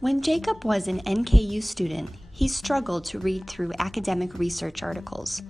When Jacob was an NKU student, he struggled to read through academic research articles.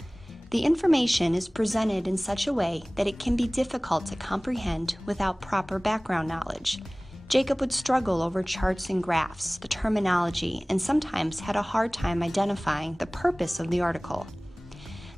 The information is presented in such a way that it can be difficult to comprehend without proper background knowledge. Jacob would struggle over charts and graphs, the terminology, and sometimes had a hard time identifying the purpose of the article.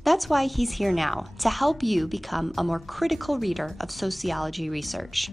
That's why he's here now, to help you become a more critical reader of sociology research.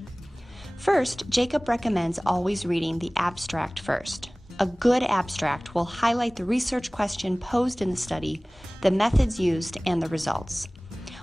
First, Jacob recommends always reading the abstract first. A good abstract will highlight the research question posed in the study, the methods used, and the results.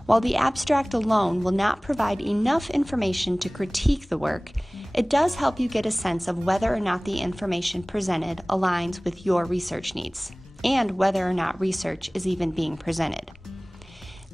While the abstract alone will not provide enough information to critique the work, it does help you get a sense of whether or not the information presented aligns with your research needs, and whether or not research is even being presented.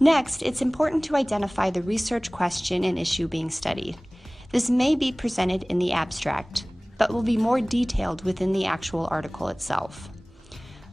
Next, it's important to identify the research question and issue being studied. This may be presented in the abstract, but will be more detailed within the actual article itself.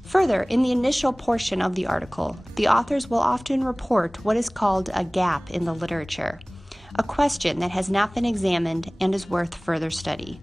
Further, in the initial portion of the article, the authors will often report what is called a gap in the literature, a question that has not been examined and is worth further study.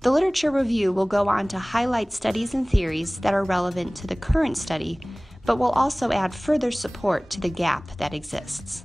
The literature review will go on to highlight studies and theories that are relevant to the current study, but will also add further support to the gap that exists.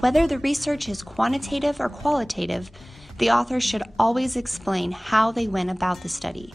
Whether the research is quantitative or qualitative, the author should always explain how they went about the study.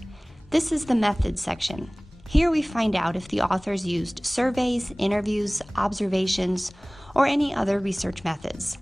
This is the methods section, here we find out if the authors used surveys, interviews, observations, or any other research methods.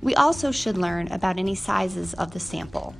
We also should learn about any sizes of the sample.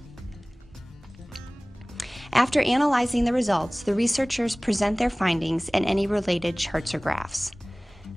After analyzing the results, the researchers present their findings and any related charts or graphs.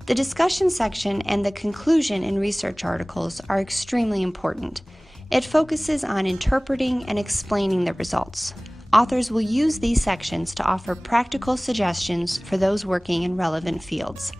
The discussion section and the conclusion in research articles are extremely important. It focuses on interpreting and explaining the results. Authors will use these sections to offer practical suggestions for those working in relevant fields.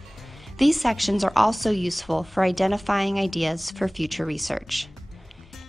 These sections are also useful for identifying ideas for future research.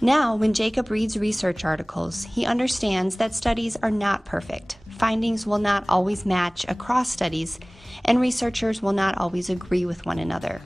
Now, when Jacob reads research articles, he understands that studies are not perfect. Findings will not always match across studies, and researchers will not always agree with one another.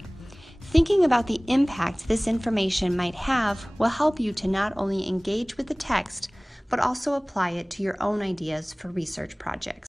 Thinking about the impact this information might have will help you to not only engage with the text, but also apply it to your own ideas for research projects.